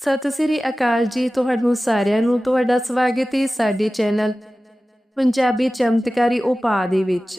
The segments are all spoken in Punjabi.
ਸਤਿ ਸ੍ਰੀ ਅਕਾਲ ਜੀ ਤੁਹਾਨੂੰ ਸਾਰਿਆਂ ਨੂੰ, ਤੁਹਾਡਾ ਸਵਾਗਤ ਹੈ ਸਾਡੇ ਚੈਨਲ ਪੰਜਾਬੀ ਚਮਤਕਾਰੀ ਉਪਾਅ ਦੇ ਵਿੱਚ।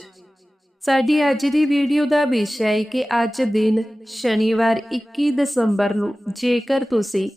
ਸਾਡੀ ਅੱਜ ਦੀ ਵੀਡੀਓ ਦਾ ਵਿਸ਼ਾ ਹੈ ਕਿ ਅੱਜ ਦਿਨ ਸ਼ਨੀਵਾਰ 21 ਦਸੰਬਰ ਨੂੰ ਜੇਕਰ ਤੁਸੀਂ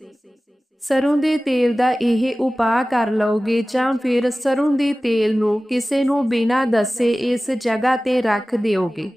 ਸਰੋਂ ਦੇ ਤੇਲ ਦਾ ਇਹ ਉਪਾਅ ਕਰ ਲਓਗੇ ਜਾਂ ਫਿਰ ਸਰੋਂ ਦੇ ਤੇਲ ਨੂੰ ਕਿਸੇ ਨੂੰ ਬਿਨਾਂ ਦੱਸੇ ਇਸ ਜਗ੍ਹਾ ਤੇ ਰੱਖ ਦਿਓਗੇ,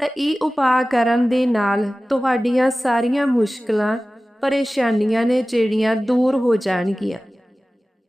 ਤਾਂ ਇਹ ਉਪਾਅ ਕਰਨ ਦੇ ਨਾਲ ਤੁਹਾਡੀਆਂ ਸਾਰੀਆਂ ਮੁਸ਼ਕਲਾਂ ਪਰੇਸ਼ਾਨੀਆਂ ਨੇ ਜਿਹੜੀਆਂ ਦੂਰ ਹੋ ਜਾਣਗੀਆਂ।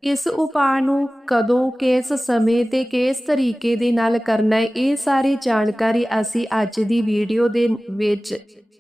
ਇਸ ਉਪਾਅ ਨੂੰ ਕਦੋਂ, ਕਿਸ ਸਮੇਂ ਤੇ ਕਿਸ ਤਰੀਕੇ ਦੇ ਨਾਲ ਕਰਨਾ ਹੈ, ਇਹ ਸਾਰੀ ਜਾਣਕਾਰੀ ਅਸੀਂ ਅੱਜ ਦੀ ਵੀਡੀਓ ਦੇ ਵਿੱਚ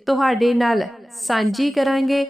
ਤੁਹਾਡੇ ਨਾਲ ਸਾਂਝੀ ਕਰਾਂਗੇ।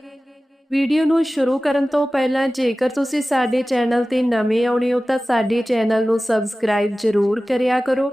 ਵੀਡੀਓ ਨੂੰ ਸ਼ੁਰੂ ਕਰਨ ਤੋਂ ਪਹਿਲਾਂ ਜੇਕਰ ਤੁਸੀਂ ਸਾਡੇ ਚੈਨਲ ਤੇ ਨਵੇਂ ਆਉਣੇ ਹੋ ਤਾਂ ਸਾਡੇ ਚੈਨਲ ਨੂੰ ਸਬਸਕ੍ਰਾਈਬ ਜ਼ਰੂਰ ਕਰਿਆ ਕਰੋ।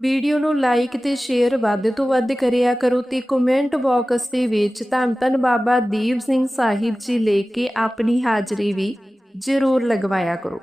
ਵੀਡੀਓ ਨੂੰ ਲਾਈਕ ਤੇ ਸ਼ੇਅਰ ਵੱਧ ਤੋਂ ਵੱਧ ਕਰਿਆ ਕਰੋ ਤੇ ਕਮੈਂਟ ਬਾਕਸ ਦੇ ਵਿੱਚ ਧੰਨ ਧੰਨ ਬਾਬਾ ਦੀਪ ਸਿੰਘ ਸਾਹਿਬ ਜੀ ਲੈ ਕੇ ਆਪਣੀ ਹਾਜ਼ਰੀ ਵੀ ਜ਼ਰੂਰ ਲਗਵਾਇਆ ਕਰੋ।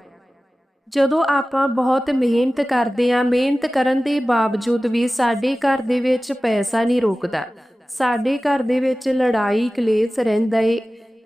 ਜਦੋਂ ਆਪਾਂ ਬਹੁਤ ਮਿਹਨਤ ਕਰਦੇ ਆਂ ਮਿਹਨਤ ਕਰਨ ਦੇ ਬਾਵਜੂਦ ਵੀ ਸਾਡੇ ਘਰ ਦੇ ਵਿੱਚ ਪੈਸਾ ਨਹੀਂ ਰੁਕਦਾ। ਸਾਡੇ ਘਰ ਦੇ ਵਿੱਚ ਲੜਾਈ, ਕਲੇਸ਼ ਰਹਿੰਦਾ ਏ।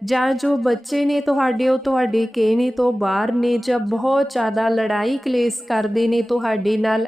ਜਾਂ ਜੋ ਬੱਚੇ ਨੇ ਤੁਹਾਡੇ, ਉਹ ਤੁਹਾਡੇ ਕਹਿਣੇ ਤੋਂ ਬਾਹਰ ਨੇ ਜਾਂ ਬਹੁਤ ਜ਼ਿਆਦਾ ਲੜਾਈ, ਕਲੇਸ਼ ਕਰਦੇ ਨੇ ਤੁਹਾਡੇ ਨਾਲ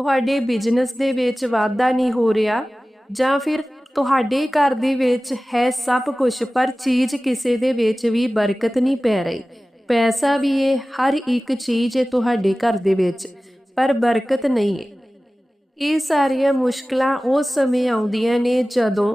ਤੁਹਾਡੇ ਬਿਜ਼ਨਸ ਦੇ ਵਿੱਚ ਵਾਧਾ ਨਹੀਂ ਹੋ ਰਿਹਾ ਜਾਂ ਫਿਰ ਤੁਹਾਡੇ ਘਰ ਦੇ ਵਿੱਚ ਹੈ ਸਭ ਕੁਝ ਪਰ ਚੀਜ਼ ਕਿਸੇ ਦੇ ਵਿੱਚ ਵੀ ਬਰਕਤ ਨਹੀਂ ਪੈ ਰਹੀ। ਪੈਸਾ ਵੀ ਹੈ ਹਰ ਇੱਕ ਚੀਜ਼ ਹੈ ਤੁਹਾਡੇ ਘਰ ਦੇ ਵਿੱਚ, ਪਰ ਬਰਕਤ ਨਹੀਂ ਹੈ। ਇਹ ਸਾਰੀਆਂ ਮੁਸ਼ਕਲਾਂ ਉਸ ਸਮੇਂ ਆਉਂਦੀਆਂ ਨੇ ਜਦੋਂ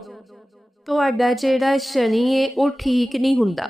ਤੁਹਾਡਾ ਜਿਹੜਾ ਸ਼ਨੀ ਹੈ ਉਹ ਠੀਕ ਨਹੀਂ ਹੁੰਦਾ।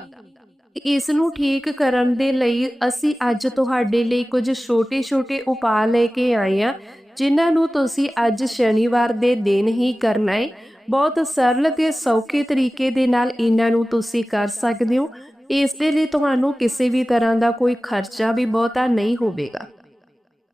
ਇਸ ਨੂੰ ਠੀਕ ਕਰਨ ਦੇ ਲਈ ਅਸੀਂ ਅੱਜ ਤੁਹਾਡੇ ਲਈ ਕੁਝ ਛੋਟੇ-ਛੋਟੇ ਉਪਾਅ ਲੈ ਕੇ ਆਏ ਆ ਜਿਨ੍ਹਾਂ ਨੂੰ ਤੁਸੀਂ ਅੱਜ ਸ਼ਨੀਵਾਰ ਦੇ ਦਿਨ ਹੀ ਕਰਨਾ ਹੈ ਬਹੁਤ ਸਰਲ ਤੇ ਸੌਖੇ ਤਰੀਕੇ ਦੇ ਨਾਲ ਇਹਨਾਂ ਨੂੰ ਤੁਸੀਂ ਕਰ ਸਕਦੇ ਹੋ। ਇਸ ਦੇ ਲਈ ਤੁਹਾਨੂੰ ਕਿਸੇ ਵੀ ਤਰ੍ਹਾਂ ਦਾ ਕੋਈ ਖਰਚਾ ਵੀ ਬਹੁਤਾ ਨਹੀਂ ਹੋਵੇਗਾ।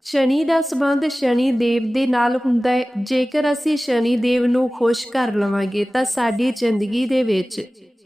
ਸ਼ਨੀ ਦਾ ਸੰਬੰਧ ਸ਼ਨੀ ਦੇਵ ਦੇ ਨਾਲ ਹੁੰਦਾ ਹੈ ਜੇਕਰ ਅਸੀਂ ਸ਼ਨੀ ਦੇਵ ਨੂੰ ਖੁਸ਼ ਕਰ ਲਵਾਂਗੇ ਤਾਂ ਸਾਡੀ ਜ਼ਿੰਦਗੀ ਦੇ ਵਿੱਚ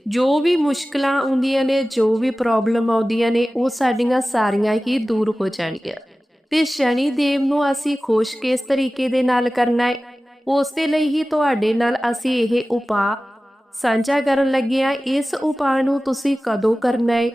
ਜੋ ਵੀ ਮੁਸ਼ਕਲਾਂ ਆਉਂਦੀਆਂ ਨੇ, ਜੋ ਵੀ ਪ੍ਰੋਬਲਮ ਆਉਂਦੀਆਂ ਨੇ, ਉਹ ਸਾਡੀਆਂ ਸਾਰੀਆਂ ਹੀ ਦੂਰ ਹੋ ਜਾਣਗੀਆਂ। ਤੇ ਸ਼ਨੀ ਦੇਵ ਨੂੰ ਅਸੀਂ ਖੁਸ਼ ਕਿਸ ਤਰੀਕੇ ਦੇ ਨਾਲ ਕਰਨਾ ਹੈ ਉਸ ਦੇ ਲਈ ਹੀ ਤੁਹਾਡੇ ਨਾਲ ਅਸੀਂ ਇਹ ਉਪਾਅ ਸਾਂਝਾ ਕਰਨ ਲੱਗੇ ਆ। ਇਸ ਉਪਾਅ ਨੂੰ ਤੁਸੀਂ ਕਦੋਂ ਕਰਨਾ ਹੈ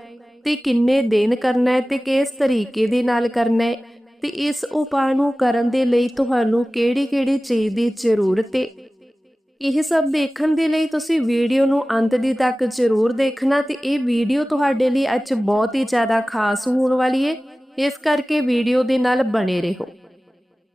ਤੇ ਕਿੰਨੇ ਦਿਨ ਕਰਨਾ ਹੈ ਤੇ ਕਿਸ ਤਰੀਕੇ ਦੇ ਨਾਲ ਕਰਨਾ ਹੈ ਤੇ ਇਸ ਉਪਾਅ ਨੂੰ ਕਰਨ ਦੇ ਲਈ ਤੁਹਾਨੂੰ ਕਿਹੜੀ-ਕਿਹੜੀ ਚੀਜ਼ ਦੀ ਜ਼ਰੂਰਤ ਹੈ ਇਹ ਸਭ ਦੇਖਣ ਦੇ ਲਈ ਤੁਸੀਂ ਵੀਡੀਓ ਨੂੰ ਅੰਤ ਦੀ ਤੱਕ ਜ਼ਰੂਰ ਦੇਖਣਾ ਤੇ ਇਹ ਵੀਡੀਓ ਤੁਹਾਡੇ ਲਈ ਅੱਜ ਬਹੁਤ ਹੀ ਜ਼ਿਆਦਾ ਖਾਸ ਹੋਣ ਵਾਲੀ ਹੈ ਇਸ ਕਰਕੇ ਵੀਡੀਓ ਦੇ ਨਾਲ ਬਣੇ ਰਹੋ।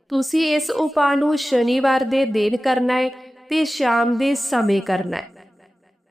ਤੁਸੀਂ ਇਸ ਉਪਾਅ ਨੂੰ ਸ਼ਨੀਵਾਰ ਦੇ ਦਿਨ ਕਰਨਾ ਹੈ ਤੇ ਸ਼ਾਮ ਦੇ ਸਮੇਂ ਕਰਨਾ ਹੈ।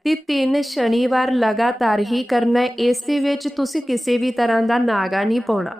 ਤੇ ਤਿੰਨ ਸ਼ਨੀਵਾਰ ਲਗਾਤਾਰ ਹੀ ਕਰਨਾ ਹੈ, ਇਸ ਦੇ ਵਿੱਚ ਤੁਸੀਂ ਕਿਸੇ ਵੀ ਤਰ੍ਹਾਂ ਦਾ ਨਾਗਾ ਨਹੀਂ ਪਾਉਣਾ।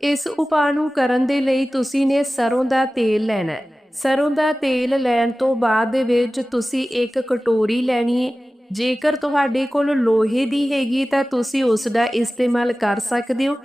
ਇਸ ਉਪਾਅ ਨੂੰ ਕਰਨ ਦੇ ਲਈ ਤੁਸੀਂ ਨੇ ਸਰੋਂ ਦਾ ਤੇਲ ਲੈਣਾ ਹੈ। ਸਰੋਂ ਦਾ ਤੇਲ ਲੈਣ ਤੋਂ ਬਾਅਦ ਦੇ ਵਿੱਚ ਤੁਸੀਂ ਇੱਕ ਕਟੋਰੀ ਲੈਣੀ ਹੈ। ਜੇਕਰ ਤੁਹਾਡੇ ਕੋਲ ਲੋਹੇ ਦੀ ਹੈਗੀ ਤਾਂ ਤੁਸੀਂ ਉਸ ਦਾ ਇਸਤੇਮਾਲ ਕਰ ਸਕਦੇ ਹੋ।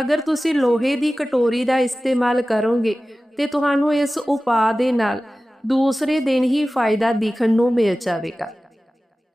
ਅਗਰ ਤੁਸੀਂ ਲੋਹੇ ਦੀ ਕਟੋਰੀ ਦਾ ਇਸਤੇਮਾਲ ਕਰੋਗੇ ਤੇ ਤੁਹਾਨੂੰ ਇਸ ਉਪਾਅ ਦੇ ਨਾਲ ਦੂਸਰੇ ਦਿਨ ਹੀ ਫਾਇਦਾ ਦਿਖਣ ਨੂੰ ਮਿਲ ਜਾਵੇਗਾ।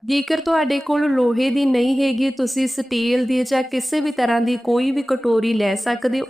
ਜੇਕਰ ਤੁਹਾਡੇ ਕੋਲ ਲੋਹੇ ਦੀ ਨਹੀਂ ਹੈਗੀ, ਤੁਸੀਂ ਸਟੀਲ ਦੀ ਜਾਂ ਕਿਸੇ ਵੀ ਤਰ੍ਹਾਂ ਦੀ ਕੋਈ ਵੀ ਕਟੋਰੀ ਲੈ ਸਕਦੇ ਹੋ।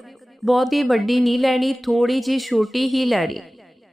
ਬਹੁਤੀ ਵੱਡੀ ਨਹੀਂ ਲੈਣੀ ਥੋੜੀ ਜੀ ਛੋਟੀ ਹੀ ਲੈਣੀ।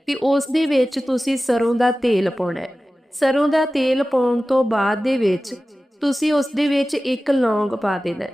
ਤੇ ਉਸ ਦੇ ਵਿੱਚ ਤੁਸੀਂ ਸਰੋਂ ਦਾ ਤੇਲ ਪਾਉਣਾ ਹੈ। ਸਰੋਂ ਦਾ ਤੇਲ ਪਾਉਣ ਤੋਂ ਬਾਅਦ ਦੇ ਵਿੱਚ ਤੁਸੀਂ ਉਸ ਦੇ ਵਿੱਚ ਇੱਕ ਲੌਂਗ ਪਾ ਦੇਣਾ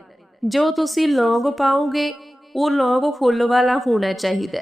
ਜੋ ਤੁਸੀਂ ਲੌਂਗ ਪਾਓਗੇ, ਉਹ ਲੌਂਗ ਫੁੱਲ ਵਾਲਾ ਹੋਣਾ ਚਾਹੀਦਾ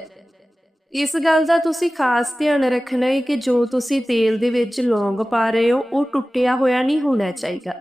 ਇਸ ਗੱਲ ਦਾ ਤੁਸੀਂ ਖਾਸ ਧਿਆਨ ਰੱਖਣਾ ਹੈ ਕਿ ਜੋ ਤੁਸੀਂ ਤੇਲ ਦੇ ਵਿੱਚ ਲੌਂਗ ਪਾ ਰਹੇ ਹੋ, ਉਹ ਟੁੱਟਿਆ ਹੋਇਆ ਨਹੀਂ ਹੋਣਾ ਚਾਹੀਦਾ।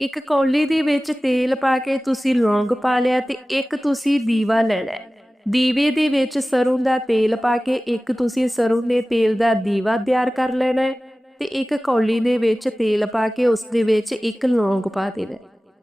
ਇੱਕ ਕੌਲੀ ਦੇ ਵਿੱਚ ਤੇਲ ਪਾ ਕੇ ਤੁਸੀਂ ਲੌਂਗ ਪਾ ਲਿਆ ਤੇ ਇੱਕ ਤੁਸੀਂ ਦੀਵਾ ਲੈਣਾ ਹੈ। ਦੀਵੇ ਦੇ ਵਿੱਚ ਸਰੋਂ ਦਾ ਤੇਲ ਪਾ ਕੇ ਇੱਕ ਤੁਸੀਂ ਸਰੋਂ ਦੇ ਤੇਲ ਦਾ ਦੀਵਾ ਤਿਆਰ ਕਰ ਲੈਣਾ ਹੈ ਤੇ ਇੱਕ ਕੌਲੀ ਦੇ ਵਿੱਚ ਤੇਲ ਪਾ ਕੇ ਉਸ ਦੇ ਵਿੱਚ ਇੱਕ ਲੌਂਗ ਪਾ ਦੇਣਾ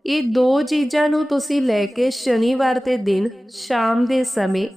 ਇਹ ਦੋ ਚੀਜ਼ਾਂ ਨੂੰ ਤੁਸੀਂ ਲੈ ਕੇ ਸ਼ਨੀਵਾਰ ਦੇ ਦਿਨ, ਸ਼ਾਮ ਦੇ ਸਮੇਂ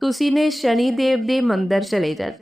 ਤੁਸੀਂ ਨੇ ਸ਼ਨੀ ਦੇਵ ਦੇ ਮੰਦਿਰ ਚਲੇ ਜਾਣਾ।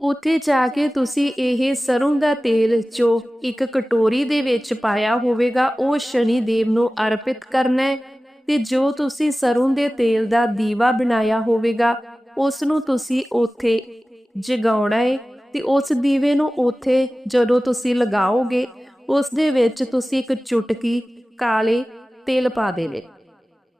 ਉੱਥੇ ਜਾ ਕੇ ਤੁਸੀਂ ਇਹ ਸਰੋਂ ਦਾ ਤੇਲ ਜੋ ਇੱਕ ਕਟੋਰੀ ਦੇ ਵਿੱਚ ਪਾਇਆ ਹੋਵੇਗਾ, ਉਹ ਸ਼ਨੀ ਦੇਵ ਨੂੰ ਅਰਪਿਤ ਕਰਨਾ ਹੈ ਤੇ ਜੋ ਤੁਸੀਂ ਸਰੋਂ ਦੇ ਤੇਲ ਦਾ ਦੀਵਾ ਬਣਾਇਆ ਹੋਵੇਗਾ, ਉਸ ਨੂੰ ਤੁਸੀਂ ਉੱਥੇ ਜਗਾਉਣਾ ਹੈ ਤੇ ਉਸ ਦੀਵੇ ਨੂੰ ਉੱਥੇ ਜਦੋਂ ਤੁਸੀਂ ਲਗਾਓਗੇ, ਉਸ ਦੇ ਵਿੱਚ ਤੁਸੀਂ ਇੱਕ ਚੁਟਕੀ ਕਾਲੇ ਤਿਲ ਪਾ ਦੇਣੇ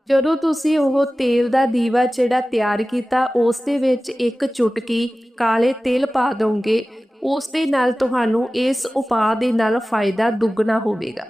ਜਦੋਂ ਤੁਸੀਂ ਉਹ ਤੇਲ ਦਾ ਦੀਵਾ ਜਿਹੜਾ ਤਿਆਰ ਕੀਤਾ, ਉਸ ਦੇ ਵਿੱਚ ਇੱਕ ਚੁਟਕੀ ਕਾਲੇ ਤਿਲ ਪਾ ਦੋਗੇ, ਉਸ ਦੇ ਨਾਲ ਤੁਹਾਨੂੰ ਇਸ ਉਪਾਅ ਦੇ ਨਾਲ ਫਾਇਦਾ ਦੁੱਗਣਾ ਹੋਵੇਗਾ।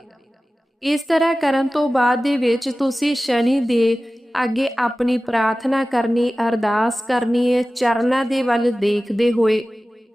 ਇਸ ਤਰ੍ਹਾਂ ਕਰਨ ਤੋਂ ਬਾਅਦ ਦੇ ਵਿੱਚ ਤੁਸੀਂ ਸ਼ਨੀ ਦੇ ਅੱਗੇ ਆਪਣੀ ਪ੍ਰਾਰਥਨਾ ਕਰਨੀ, ਅਰਦਾਸ ਕਰਨੀ ਹੈ, ਚਰਨਾਂ ਦੇ ਵੱਲ ਦੇਖਦੇ ਹੋਏ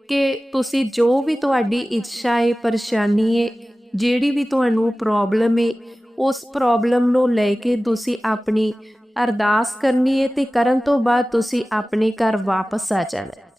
ਕਿ ਤੁਸੀਂ ਜੋ ਵੀ ਤੁਹਾਡੀ ਇੱਛਾ ਹੈ, ਪਰੇਸ਼ਾਨੀ ਹੈ, ਜਿਹੜੀ ਵੀ ਤੁਹਾਨੂੰ ਪ੍ਰੋਬਲਮ ਹੈ ਉਸ ਪ੍ਰੋਬਲਮ ਨੂੰ ਲੈ ਕੇ ਤੁਸੀਂ ਆਪਣੀ ਅਰਦਾਸ ਕਰਨੀ ਹੈ ਤੇ ਕਰਨ ਤੋਂ ਬਾਅਦ ਤੁਸੀਂ ਆਪਣੇ ਘਰ ਵਾਪਸ ਆ ਜਾਣਾ।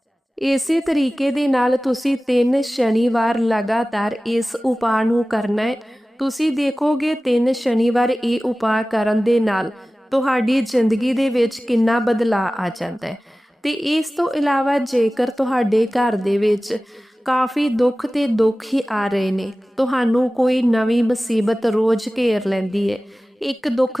ਇਸੇ ਤਰੀਕੇ ਦੇ ਨਾਲ ਤੁਸੀਂ ਤਿੰਨ ਸ਼ਨੀਵਾਰ ਲਗਾਤਾਰ ਇਸ ਉਪਾਅ ਨੂੰ ਕਰਨਾ ਹੈ ਤੁਸੀਂ ਦੇਖੋਗੇ ਤਿੰਨ ਸ਼ਨੀਵਾਰ ਇਹ ਉਪਾਅ ਕਰਨ ਦੇ ਨਾਲ ਤੁਹਾਡੀ ਜ਼ਿੰਦਗੀ ਦੇ ਵਿੱਚ ਕਿੰਨਾ ਬਦਲਾਅ ਆ ਜਾਂਦਾ ਹੈ ਤੇ ਇਸ ਤੋਂ ਇਲਾਵਾ ਜੇਕਰ ਤੁਹਾਡੇ ਘਰ ਦੇ ਵਿੱਚ ਕਾਫੀ ਦੁੱਖ ਤੇ ਦੁੱਖ ਹੀ ਆ ਰਹੇ ਨੇ। ਤੁਹਾਨੂੰ ਕੋਈ ਨਵੀਂ ਮੁਸੀਬਤ ਰੋਜ਼ ਘੇਰ ਲੈਂਦੀ ਹੈ ਇੱਕ ਦੁੱਖ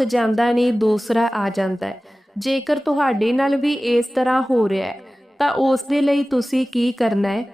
ਜਾਂਦਾ ਨਹੀਂ, ਦੂਸਰਾ ਆ ਜਾਂਦਾ ਹੈ ਜੇਕਰ ਤੁਹਾਡੇ ਨਾਲ ਵੀ ਇਸ ਤਰ੍ਹਾਂ ਹੋ ਰਿਹਾ ਹੈ ਤਾਂ ਉਸ ਦੇ ਲਈ ਤੁਸੀਂ ਕੀ ਕਰਨਾ ਹੈ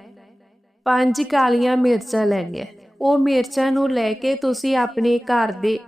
ਪੰਜ ਕਾਲੀਆਂ ਮਿਰਚਾਂ ਲੈਣੀਆਂ। ਉਹ ਮਿਰਚਾਂ ਨੂੰ ਲੈ ਕੇ ਤੁਸੀਂ ਆਪਣੇ ਘਰ ਦੇ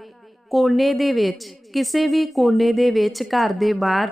ਕੋਨੇ ਦੇ ਵਿੱਚ, ਕਿਸੇ ਵੀ ਕੋਨੇ ਦੇ ਵਿੱਚ ਘਰ ਦੇ ਬਾਹਰ,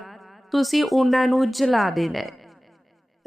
ਤੁਸੀਂ ਉਹਨਾਂ ਨੂੰ ਜਲਾ ਦੇਣਾ ਹੈ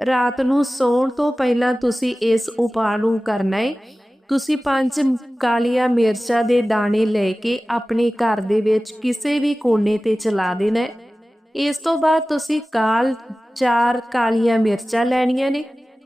ਰਾਤ ਨੂੰ ਸੌਣ ਤੋਂ ਪਹਿਲਾਂ ਤੁਸੀਂ ਇਸ ਉਪਾਅ ਨੂੰ ਕਰਨਾ ਹੈ ਤੁਸੀਂ ਪੰਜ ਕਾਲੀਆਂ ਮਿਰਚਾਂ ਦੇ ਦਾਣੇ ਲੈ ਕੇ ਆਪਣੇ ਘਰ ਦੇ ਵਿੱਚ ਕਿਸੇ ਵੀ ਕੋਨੇ ਤੇ ਚਲਾ ਦੇਣਾ ਹੈ ਇਸ ਤੋਂ ਬਾਅਦ ਤੁਸੀਂ ਕਾਲ, ਚਾਰ ਕਾਲੀਆਂ ਮਿਰਚਾਂ ਲੈਣੀਆਂ ਨੇ।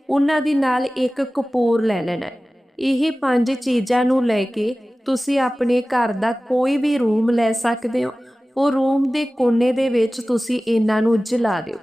ਉਹਨਾਂ ਦੀ ਨਾਲ ਇੱਕ ਕਪੂਰ ਲੈ ਲੈਣਾ ਹੈ ਇਹ ਪੰਜ ਚੀਜ਼ਾਂ ਨੂੰ ਲੈ ਕੇ ਤੁਸੀਂ ਆਪਣੇ ਘਰ ਦਾ ਕੋਈ ਵੀ ਰੂਮ ਲੈ ਸਕਦੇ ਹੋ। ਉਹ ਰੂਮ ਦੇ ਕੋਨੇ ਦੇ ਵਿੱਚ ਤੁਸੀਂ ਇਹਨਾਂ ਨੂੰ ਜਲਾ ਦਿਓ।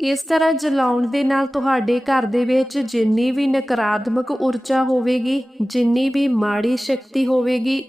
ਇਸ ਤਰ੍ਹਾਂ ਜਲਾਉਣ ਦੇ ਨਾਲ ਤੁਹਾਡੇ ਘਰ ਦੇ ਵਿੱਚ ਜਿੰਨੀ ਵੀ ਨਕਾਰਾਤਮਕ ਊਰਜਾ ਹੋਵੇਗੀ, ਜਿੰਨੀ ਵੀ ਮਾੜੀ ਸ਼ਕਤੀ ਹੋਵੇਗੀ,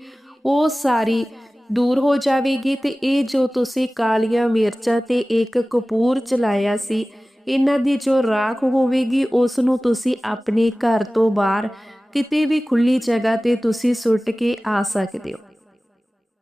ਉਹ ਸਾਰੀ ਦੂਰ ਹੋ ਜਾਵੇਗੀ ਤੇ ਇਹ ਜੋ ਤੁਸੀਂ ਕਾਲੀਆਂ ਮਿਰਚਾਂ ਤੇ ਇੱਕ ਕਪੂਰ ਚਲਾਇਆ ਸੀ, ਇਹਨਾਂ ਦੀ ਜੋ ਰਾਖ ਹੋਵੇਗੀ, ਉਸ ਨੂੰ ਤੁਸੀਂ ਆਪਣੇ ਘਰ ਤੋਂ ਬਾਹਰ ਕਿਤੇ ਵੀ ਖੁੱਲੀ ਜਗ੍ਹਾ ਤੇ ਤੁਸੀਂ ਸੁੱਟ ਕੇ ਆ ਸਕਦੇ ਹੋ।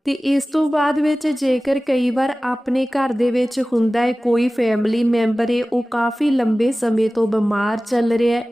ਤੇ ਇਸ ਤੋਂ ਬਾਅਦ ਵਿੱਚ ਜੇਕਰ ਕਈ ਵਾਰ ਆਪਣੇ ਘਰ ਦੇ ਵਿੱਚ ਹੁੰਦਾ ਹੈ, ਕੋਈ ਫੈਮਿਲੀ ਮੈਂਬਰ ਹੈ, ਉਹ ਕਾਫੀ ਲੰਬੇ ਸਮੇਂ ਤੋਂ ਬਿਮਾਰ ਚੱਲ ਰਿਹਾ ਹੈ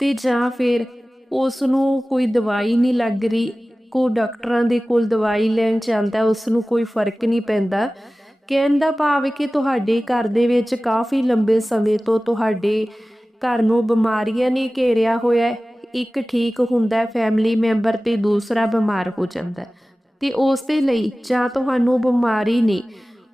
ਤੇ ਜਾਂ ਫਿਰ ਉਸ ਨੂੰ ਕੋਈ ਦਵਾਈ ਨਹੀਂ ਲੱਗ ਰਹੀ, ਕੋ ਡਾਕਟਰਾਂ ਦੇ ਕੋਲ ਦਵਾਈ ਲੈਣ ਜਾਂਦਾ ਉਸ ਨੂੰ ਕੋਈ ਫ਼ਰਕ ਨਹੀਂ ਪੈਂਦਾ। ਕਹਿਣ ਦਾ ਭਾਵ ਹੈ ਕਿ ਤੁਹਾਡੇ ਘਰ ਦੇ ਵਿੱਚ ਕਾਫੀ ਲੰਬੇ ਸਮੇਂ ਤੋਂ ਤੁਹਾਡੇ ਘਰ ਨੂੰ ਬਿਮਾਰੀਆਂ ਨੇ ਘੇਰਿਆ ਹੋਇਆ ਹੈ, ਇੱਕ ਠੀਕ ਹੁੰਦਾ ਫੈਮਿਲੀ ਮੈਂਬਰ ਤੇ ਦੂਸਰਾ ਬਿਮਾਰ ਹੋ ਜਾਂਦਾ ਹੈ। ਤੇ ਉਸ ਦੇ ਲਈ ਜਾਂ ਤੁਹਾਨੂੰ ਬਿਮਾਰੀ ਨੇ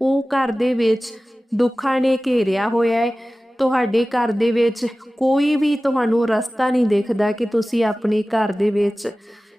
ਉਹ ਘਰ ਦੇ ਵਿੱਚ ਦੁੱਖਾਂ ਨੇ ਘੇਰਿਆ ਹੋਇਆ ਹੈ। ਤੁਹਾਡੇ ਘਰ ਦੇ ਵਿੱਚ ਕੋਈ ਵੀ ਤੁਹਾਨੂੰ ਰਸਤਾ ਨਹੀਂ ਦਿਖਦਾ ਕਿ ਤੁਸੀਂ ਆਪਣੇ ਘਰ ਦੇ ਵਿੱਚ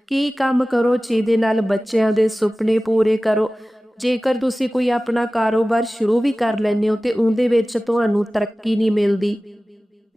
ਕੀ ਕੰਮ ਕਰੋ, ਜਿਹਦੇ ਨਾਲ ਬੱਚਿਆਂ ਦੇ ਸੁਪਨੇ ਪੂਰੇ ਕਰੋ। ਜੇਕਰ ਤੁਸੀਂ ਕੋਈ ਆਪਣਾ ਕਾਰੋਬਾਰ ਸ਼ੁਰੂ ਵੀ ਕਰ ਲੈਂਦੇ ਹੋ ਤੇ ਉਹਦੇ ਵਿੱਚ ਤੁਹਾਨੂੰ ਤਰੱਕੀ ਨਹੀਂ ਮਿਲਦੀ।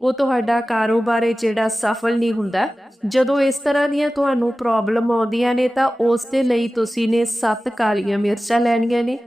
ਉਹ ਤੁਹਾਡਾ ਕਾਰੋਬਾਰ ਹੈ ਜਿਹੜਾ ਸਫਲ ਨਹੀਂ ਹੁੰਦਾ। ਜਦੋਂ ਇਸ ਤਰ੍ਹਾਂ ਦੀਆਂ ਤੁਹਾਨੂੰ ਪ੍ਰੋਬਲਮ ਆਉਂਦੀਆਂ ਨੇ ਤਾਂ ਉਸ ਦੇ ਲਈ ਤੁਸੀਂ ਨੇ ਸੱਤ ਕਾਲੀਆਂ ਮਿਰਚਾਂ ਲੈਣੀਆਂ ਨੇ।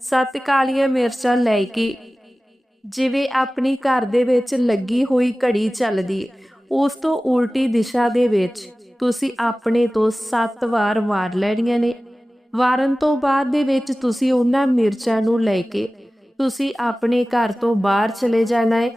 ਸੱਤ ਕਾਲੀਆਂ ਮਿਰਚਾਂ ਲੈ ਕੇ ਜਿਵੇਂ ਆਪਣੀ ਘਰ ਦੇ ਵਿੱਚ ਲੱਗੀ ਹੋਈ ਘੜੀ ਚੱਲਦੀ ਉਸ ਤੋਂ ਉਲਟੀ ਦਿਸ਼ਾ ਦੇ ਵਿੱਚ ਤੁਸੀਂ ਆਪਣੇ ਤੋਂ 7 ਵਾਰ ਵਾਰ ਲੈਣੀਆਂ ਨੇ। ਵਾਰਨ ਤੋਂ ਬਾਅਦ ਦੇ ਵਿੱਚ ਤੁਸੀਂ ਉਹਨਾਂ ਮਿਰਚਾਂ ਨੂੰ ਲੈ ਕੇ ਤੁਸੀਂ ਆਪਣੇ ਘਰ ਤੋਂ ਬਾਹਰ ਚਲੇ ਜਾਣਾ ਹੈ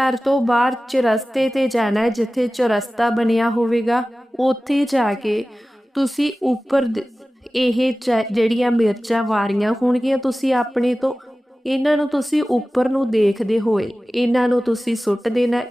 ਘਰ ਤੋਂ ਬਾਹਰ ਚਰਸਤੇ ਤੇ ਜਾਣਾ ਜਿੱਥੇ ਚਰਸਤਾ ਬਣਿਆ ਹੋਵੇਗਾ, ਉੱਥੇ ਜਾ ਕੇ ਤੁਸੀਂ ਉੱਪਰ ਇਹ ਚ- ਜਿਹੜੀਆਂ ਮਿਰਚਾਂ ਵਾਰੀਆਂ ਹੋਣਗੀਆਂ, ਤੁਸੀਂ ਆਪਣੇ ਤੋਂ, ਇਹਨਾਂ ਨੂੰ ਤੁਸੀਂ ਉੱਪਰ ਨੂੰ ਦੇਖਦੇ ਹੋਏ, ਇਹਨਾਂ ਨੂੰ ਤੁਸੀਂ ਸੁੱਟ ਦੇਣਾ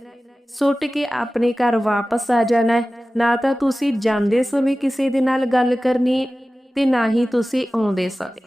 ਸੁੱਟ ਕੇ ਆਪਣੇ ਘਰ ਵਾਪਸ ਆ ਜਾਣਾ ਨਾ ਤਾਂ ਤੁਸੀਂ ਜਾਂਦੇ ਸਮੇਂ ਕਿਸੇ ਦੇ ਨਾਲ ਗੱਲ ਕਰਨੀ ਹੈ ਤੇ ਨਾ ਹੀ ਤੁਸੀਂ ਆਉਂਦੇ ਸਮੇਂ।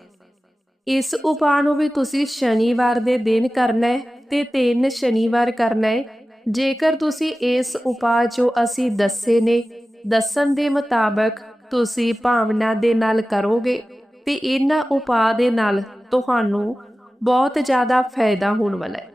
ਇਸ ਉਪਾਅ ਨੂੰ ਵੀ ਤੁਸੀਂ ਸ਼ਨੀਵਾਰ ਦੇ ਦਿਨ ਕਰਨਾ ਹੈ। ਤੇ ਤਿੰਨ ਸ਼ਨੀਵਾਰ ਕਰਨਾ ਹੈ ਜੇਕਰ ਤੁਸੀਂ ਇਸ ਉਪਾਅ ਜੋ ਅਸੀਂ ਦੱਸੇ ਨੇ, ਦੱਸਣ ਦੇ ਮੁਤਾਬਕ ਤੁਸੀਂ ਭਾਵਨਾ ਦੇ ਨਾਲ ਕਰੋਗੇ ਤੇ ਇਹਨਾਂ ਉਪਾਅ ਦੇ ਨਾਲ ਤੁਹਾਨੂੰ ਬਹੁਤ ਜ਼ਿਆਦਾ ਫਾਇਦਾ ਹੋਣ ਵਾਲਾ ਹੈ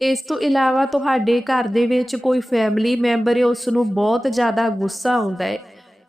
ਇਸ ਤੋਂ ਇਲਾਵਾ ਤੁਹਾਡੇ ਘਰ ਦੇ ਵਿੱਚ ਕੋਈ ਫੈਮਿਲੀ ਮੈਂਬਰ ਹੈ ਉਸ ਨੂੰ ਬਹੁਤ ਜ਼ਿਆਦਾ ਗੁੱਸਾ ਆਉਂਦਾ ਹੈ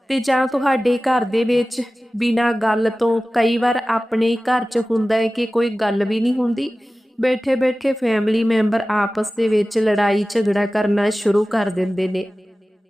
ਤੇ ਜਾਂ ਤੁਹਾਡੇ ਘਰ ਦੇ ਵਿੱਚ ਬਿਨਾਂ ਗੱਲ ਤੋਂ ਕਈ ਵਾਰ ਆਪਣੇ ਘਰ 'ਚ ਹੁੰਦਾ ਹੈ ਕਿ ਕੋਈ ਗੱਲ ਵੀ ਨਹੀਂ ਹੁੰਦੀ ਬੈਠੇ ਬੈਠੇ ਫੈਮਿਲੀ ਮੈਂਬਰ ਆਪਸ ਦੇ ਵਿੱਚ ਲੜਾਈ, ਝਗੜਾ ਕਰਨਾ ਸ਼ੁਰੂ ਕਰ ਦਿੰਦੇ ਨੇ।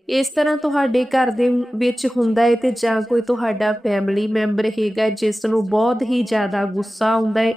ਇਸ ਤਰ੍ਹਾਂ ਤੁਹਾਡੇ ਘਰ ਦੇ ਵਿੱਚ ਹੁੰਦਾ ਹੈ ਤੇ ਜਾਂ ਕੋਈ ਤੁਹਾਡਾ ਫੈਮਿਲੀ ਮੈਂਬਰ ਹੈਗਾ ਜਿਸ ਨੂੰ ਬਹੁਤ ਹੀ ਜ਼ਿਆਦਾ ਗੁੱਸਾ ਆਉਂਦਾ ਹੈ।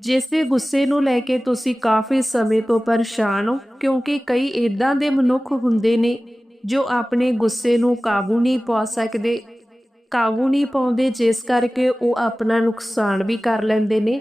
ਜਿਸ ਦੇ ਗੁੱਸੇ ਨੂੰ ਲੈ ਕੇ ਤੁਸੀਂ ਕਾਫੀ ਸਮੇਂ ਤੋਂ ਪਰੇਸ਼ਾਨ ਹੋ, ਕਿਉਂਕਿ ਕਈ ਇਦਾਂ ਦੇ ਮਨੁੱਖ ਹੁੰਦੇ ਨੇ ਜੋ ਆਪਣੇ ਗੁੱਸੇ ਨੂੰ ਕਾਬੂ ਨਹੀਂ ਪਾ ਸਕਦੇ, ਕਾਬੂ ਨਹੀਂ ਪਾਉਂਦੇ, ਜਿਸ ਕਰਕੇ ਉਹ ਆਪਣਾ ਨੁਕਸਾਨ ਵੀ ਕਰ ਲੈਂਦੇ ਨੇ।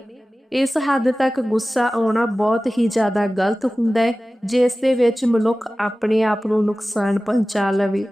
ਇਸ ਹੱਦ ਤੱਕ ਗੁੱਸਾ ਆਉਣਾ ਬਹੁਤ ਹੀ ਜ਼ਿਆਦਾ ਗਲਤ ਹੁੰਦਾ ਹੈ, ਜਿਸ ਦੇ ਵਿੱਚ ਮਨੁੱਖ ਆਪਣੇ ਆਪ ਨੂੰ ਨੁਕਸਾਨ ਪਹੁੰਚਾ ਲਵੇ।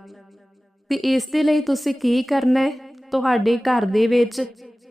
ਤੇ ਇਸ ਦੇ ਲਈ ਤੁਸੀਂ ਕੀ ਕਰਨਾ ਹੈ? ਤੁਹਾਡੇ ਘਰ ਦੇ ਵਿੱਚ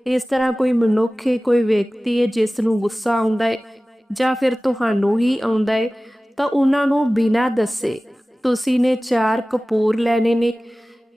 ਇਸ ਤਰ੍ਹਾਂ ਕੋਈ ਮਨੁੱਖ ਹੈ ਕੋਈ ਵਿਅਕਤੀ ਹੈ, ਜਿਸ ਨੂੰ ਗੁੱਸਾ ਆਉਂਦਾ ਹੈ ਜਾਂ ਫਿਰ ਤੁਹਾਨੂੰ ਹੀ ਆਉਂਦਾ ਹੈ, ਤਾਂ ਉਹਨਾਂ ਨੂੰ ਬਿਨਾਂ ਦੱਸੇ ਤੁਸੀਂ ਨੇ ਚਾਰ ਕਪੂਰ ਲੈਣੇ ਨੇ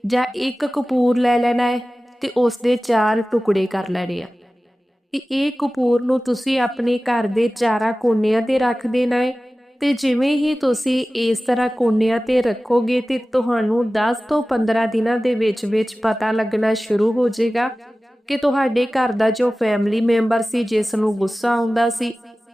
ਜਾਂ ਇੱਕ ਕਪੂਰ ਲੈ ਲੈਣਾ ਹੈ ਤੇ ਉਸ ਦੇ ਚਾਰ ਟੁਕੜੇ ਕਰ ਲੈਣੇ ਆ। ਤੇ ਇਹ ਕਪੂਰ ਨੂੰ ਤੁਸੀਂ ਆਪਣੇ ਘਰ ਦੇ ਚਾਰਾਂ ਕੋਨਿਆਂ ਤੇ ਰੱਖ ਦੇਣਾ ਹੈ ਤੇ ਜਿਵੇਂ ਹੀ ਤੁਸੀਂ ਇਸ ਤਰ੍ਹਾਂ ਕੋਨਿਆਂ ਤੇ ਰੱਖੋਗੇ ਤੇ ਤੁਹਾਨੂੰ 10 ਤੋਂ 15 ਦਿਨਾਂ ਦੇ ਵਿੱਚ ਵਿੱਚ ਪਤਾ ਲੱਗਣਾ ਸ਼ੁਰੂ ਹੋ ਜਾਏਗਾ ਕਿ ਤੁਹਾਡੇ ਘਰ ਦਾ ਜੋ ਫੈਮਿਲੀ ਮੈਂਬਰ ਸੀ, ਜਿਸ ਨੂੰ ਗੁੱਸਾ ਆਉਂਦਾ ਸੀ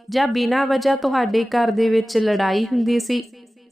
ਜਾਂ ਬਿਨਾਂ ਵਜ੍ਹਾ ਤੁਹਾਡੇ ਘਰ ਦੇ ਵਿੱਚ ਲੜਾਈ ਹੁੰਦੀ ਸੀ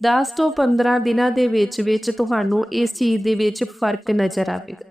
10 ਤੋਂ 15 ਦਿਨਾਂ ਦੇ ਵਿੱਚ ਵਿੱਚ ਤੁਹਾਨੂੰ ਇਸ ਚੀਜ਼ ਦੇ ਵਿੱਚ ਫ਼ਰਕ ਨਜ਼ਰ ਆਵੇਗਾ।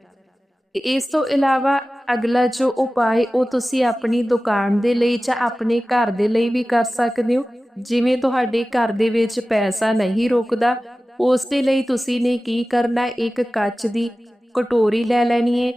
ਇਸ ਤੋਂ ਇਲਾਵਾ ਅਗਲਾ ਜੋ ਉਪਾਅ ਉਹ ਤੁਸੀਂ ਆਪਣੀ ਦੁਕਾਨ ਦੇ ਲਈ ਜਾਂ ਆਪਣੇ ਘਰ ਦੇ ਲਈ ਵੀ ਕਰ ਸਕਦੇ ਹੋ। ਜਿਵੇਂ ਤੁਹਾਡੇ ਘਰ ਦੇ ਵਿੱਚ ਪੈਸਾ ਨਹੀਂ ਰੁਕਦਾ, ਉਸ ਦੇ ਲਈ ਤੁਸੀਂ ਨੇ ਕੀ ਕਰਨਾ? ਇੱਕ ਕੱਚ ਦੀ ਕਟੋਰੀ ਲੈ ਲੈਣੀ ਹੈ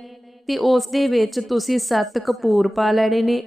ਤੇ ਉਸ ਦੇ ਵਿੱਚ ਤੁਸੀਂ ਸੱਤ ਕਪੂਰ ਪਾ ਲੈਣੇ ਨੇ,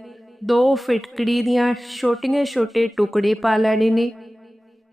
ਦੋ ਫਿਟਕੜੀ ਦੀਆਂ ਛੋਟੀਆਂ ਛੋਟੇ ਟੁਕੜੇ ਪਾ ਲੈਣੇ ਨੇ,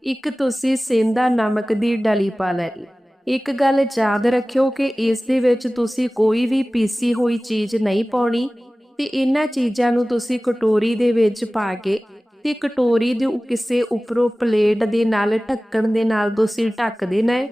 ਇੱਕ ਤੁਸੀਂ ਸੇਂਦਾ ਨਮਕ ਦੀ ਡਲੀ ਪਾ ਲੈਣੀ ਇੱਕ ਗੱਲ ਯਾਦ ਰੱਖਿਓ ਕਿ ਇਸ ਦੇ ਵਿੱਚ ਤੁਸੀਂ ਕੋਈ ਵੀ ਪੀਸੀ ਹੋਈ ਚੀਜ਼ ਨਹੀਂ ਪਾਉਣੀ ਤੇ ਇਹਨਾਂ ਚੀਜ਼ਾਂ ਨੂੰ ਤੁਸੀਂ ਕਟੋਰੀ ਦੇ ਵਿੱਚ ਪਾ ਕੇ ਤੇ ਕਟੋਰੀ ਦੇ ਕਿਸੇ ਉੱਪਰੋਂ ਪਲੇਟ ਦੇ ਨਾਲ ਢੱਕਣ ਦੇ ਨਾਲ ਤੁਸੀਂ ਢੱਕ ਦੇਣਾ ਹੈ,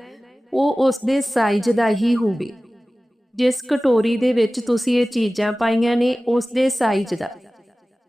ਉਹ ਉਸ ਦੇ ਸਾਈਜ਼ ਦਾ ਹੀ ਹੋਵੇ। ਜਿਸ ਕਟੋਰੀ ਦੇ ਵਿੱਚ ਤੁਸੀਂ ਇਹ ਚੀਜ਼ਾਂ ਪਾਈਆਂ ਨੇ, ਉਸ ਦੇ ਸਾਈਜ਼ ਦਾ।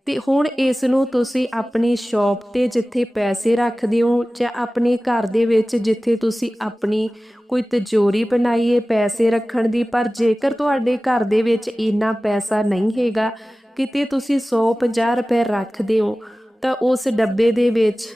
ਤੇ ਹੁਣ ਇਸ ਨੂੰ ਤੁਸੀਂ ਆਪਣੀ ਸ਼ਾਪ ਤੇ ਜਿੱਥੇ ਪੈਸੇ ਰੱਖਦੇ ਹੋ ਜਾਂ ਆਪਣੇ ਘਰ ਦੇ ਵਿੱਚ ਜਿੱਥੇ ਤੁਸੀਂ ਆਪਣੀ ਕੋਈ ਤਜੋਰੀ ਬਣਾਈਏ ਪੈਸੇ ਰੱਖਣ ਦੀ, ਪਰ ਜੇਕਰ ਤੁਹਾਡੇ ਘਰ ਦੇ ਵਿੱਚ ਇੰਨਾ ਪੈਸਾ ਨਹੀਂ ਹੈਗਾ, ਕਿਤੇ ਤੁਸੀਂ 150 ਰੁਪਏ ਰੱਖਦੇ ਹੋ, ਤਾਂ ਉਸ ਡੱਬੇ ਦੇ ਵਿੱਚ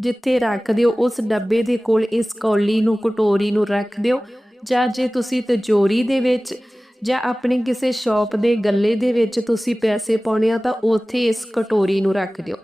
ਜਿੱਥੇ ਰੱਖਦੇ ਹੋ, ਉਸ ਡੱਬੇ ਦੇ ਕੋਲ ਇਸ ਕੌਲੀ ਨੂੰ, ਕਟੋਰੀ ਨੂੰ ਰੱਖ ਦਿਓ, ਜਾਂ ਜੇ ਤੁਸੀਂ ਤਜੋਰੀ ਦੇ ਵਿੱਚ ਜਾਂ ਆਪਣੀ ਕਿਸੇ ਸ਼ਾਪ ਦੇ ਗੱਲੇ ਦੇ ਵਿੱਚ ਤੁਸੀਂ ਪੈਸੇ ਪਾਉਣੇ ਆ ਤਾਂ ਉੱਥੇ ਇਸ ਕਟੋਰੀ ਨੂੰ ਰੱਖ ਦਿਓ।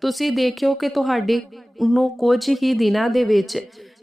ਤੁਸੀਂ ਦੇਖਿਓ ਕਿ ਤੁਹਾਡੇ ਨੂੰ ਕੁਝ ਹੀ ਦਿਨਾਂ ਦੇ ਵਿੱਚ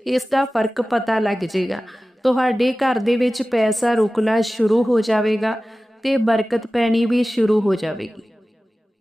ਇਸ ਦਾ ਫ਼ਰਕ ਪਤਾ ਲੱਗ ਜਾਏਗਾ ਤੁਹਾਡੇ ਘਰ ਦੇ ਵਿੱਚ ਪੈਸਾ ਰੁਕਣਾ ਸ਼ੁਰੂ ਹੋ ਜਾਵੇਗਾ ਤੇ ਬਰਕਤ ਪੈਣੀ ਵੀ ਸ਼ੁਰੂ ਹੋ ਜਾਵੇਗੀ।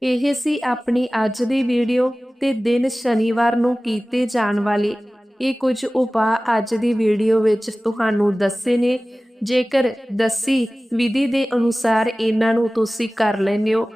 ਇਹ ਸੀ ਆਪਣੀ ਅੱਜ ਦੀ ਵੀਡੀਓ ਤੇ ਦਿਨ ਸ਼ਨੀਵਾਰ ਨੂੰ ਕੀਤੇ ਜਾਣ ਵਾਲੇ ਇਹ ਕੁਝ ਉਪਾਅ ਅੱਜ ਦੀ ਵੀਡੀਓ ਵਿੱਚ ਤੁਹਾਨੂੰ ਦੱਸੇ ਨੇ। ਜੇਕਰ ਦੱਸੀ ਵਿਧੀ ਦੇ ਅਨੁਸਾਰ ਇਹਨਾਂ ਨੂੰ ਤੁਸੀਂ ਕਰ ਲੈਂਦੇ ਹੋ,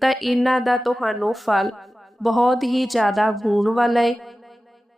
ਤਾਂ ਇਹਨਾਂ ਦਾ ਤੁਹਾਨੂੰ ਫਲ ਬਹੁਤ ਹੀ ਜ਼ਿਆਦਾ ਹੋਣ ਵਾਲਾ ਹੈ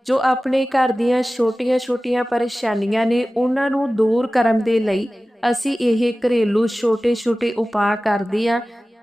ਜੋ ਆਪਣੇ ਘਰ ਦੀਆਂ ਛੋਟੀਆਂ-ਛੋਟੀਆਂ ਪਰੇਸ਼ਾਨੀਆਂ ਨੇ, ਉਹਨਾਂ ਨੂੰ ਦੂਰ ਕਰਨ ਦੇ ਲਈ ਅਸੀਂ ਇਹ ਘਰੇਲੂ ਛੋਟੇ-ਛੋਟੇ ਉਪਾਅ ਕਰਦੇ ਆ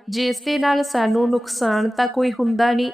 ਜਿਸ ਦੇ ਨਾਲ ਸਾਨੂੰ ਨੁਕਸਾਨ ਤਾਂ ਕੋਈ ਹੁੰਦਾ ਨਹੀਂ,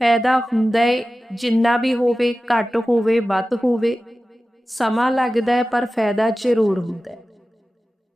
ਫਾਇਦਾ ਹੁੰਦਾ ਹੈ ਜਿੰਨਾ ਵੀ ਹੋਵੇ, ਘੱਟ ਹੋਵੇ, ਵੱਧ ਹੋਵੇ, ਸਮਾਂ ਲੱਗਦਾ ਹੈ, ਪਰ ਫਾਇਦਾ ਜ਼ਰੂਰ ਹੁੰਦਾ ਹੈ।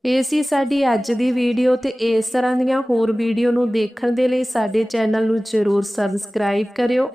ਇਹ ਸੀ ਸਾਡੀ ਅੱਜ ਦੀ ਵੀਡੀਓ ਤੇ ਇਸ ਤਰ੍ਹਾਂ ਦੀਆਂ ਹੋਰ ਵੀਡੀਓ ਨੂੰ ਦੇਖਣ ਦੇ ਲਈ ਸਾਡੇ ਚੈਨਲ ਨੂੰ ਜ਼ਰੂਰ ਸਬਸਕ੍ਰਾਈਬ ਕਰਿਓ।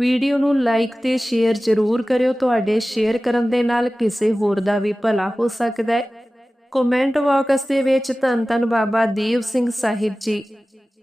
ਵੀਡੀਓ ਨੂੰ ਲਾਈਕ ਤੇ ਸ਼ੇਅਰ ਜ਼ਰੂਰ ਕਰਿਓ। ਤੁਹਾਡੇ ਸ਼ੇਅਰ ਕਰਨ ਦੇ ਨਾਲ ਕਿਸੇ ਹੋਰ ਦਾ ਵੀ ਭਲਾ ਹੋ ਸਕਦਾ ਹੈ। ਕਮੈਂਟ ਬਾਕਸ ਦੇ ਵਿੱਚ ਧੰਨ ਧੰਨ ਬਾਬਾ ਦੀਪ ਸਿੰਘ ਸਾਹਿਬ ਜੀ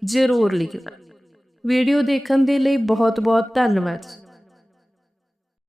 ਜ਼ਰੂਰ ਲਿਖਣਾ। ਵੀਡੀਓ ਦੇਖਣ ਦੇ ਲਈ ਬਹੁਤ ਬਹੁਤ ਧੰਨਵਾਦ।